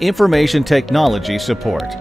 Information Technology Support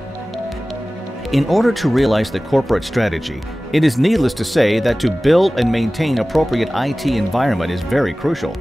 In order to realize the corporate strategy, it is needless to say that to build and maintain appropriate IT environment is very crucial.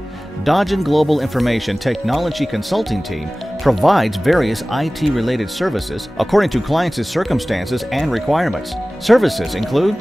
Dawgen Global Information Technology Consulting Team provides various IT-related services according to clients' circumstances and requirements. Services include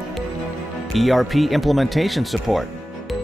ERP implementation support.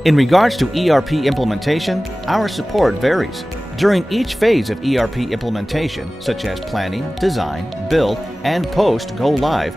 In regards to ERP implementation, our support varies. During each phase of ERP implementation, such as planning, design, build, and post-go live,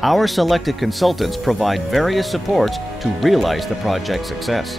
our selected consultants provide various supports to realize the project success.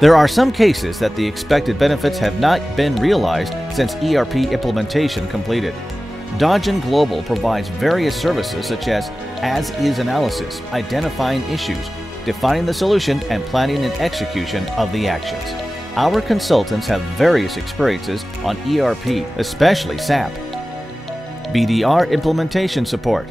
There are some cases that the expected benefits have not been realized since ERP implementation completed. Dawgen Global provides various services such as as-is analysis, identifying issues, defining the solution, and planning and execution of the actions. Our consultants have various experiences on ERP, especially SAP. BPR implementation support.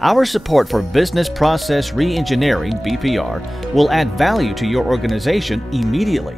Our support for Business Process Reengineering (BPR) will add value to your organization immediately.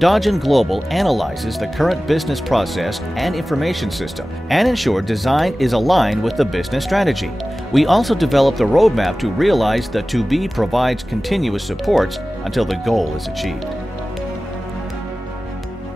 Dawgen Global analyzes the current business process and information system and ensure design is aligned with the business strategy. We also develop the roadmap to realize the to-be provides continuous supports until the goal is achieved.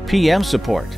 PM Support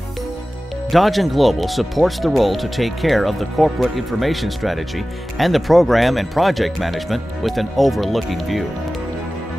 Dawgen Global supports the role to take care of the corporate information strategy and the program and project management with an overlooking view.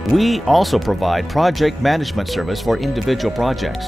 We also provide project management service for individual projects.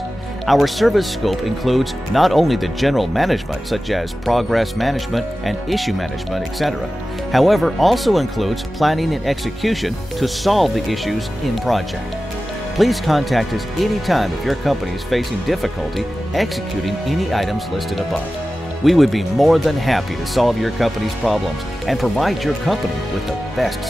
Our service scope includes not only the general management such as progress management and issue management, etc. However, also includes planning and execution to solve the issues in project. Please contact us anytime if your company is facing difficulty executing any items listed above. We would be more than happy to solve your company's problems and provide your company with the best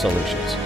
solutions.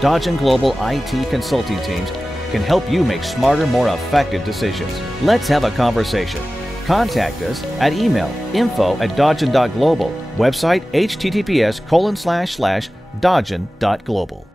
Dawgen Global IT consulting teams can help you make smarter, more effective decisions. Let's have a conversation. Contact us at email info at dawgen.global, website https colon slash slash dawgen.global.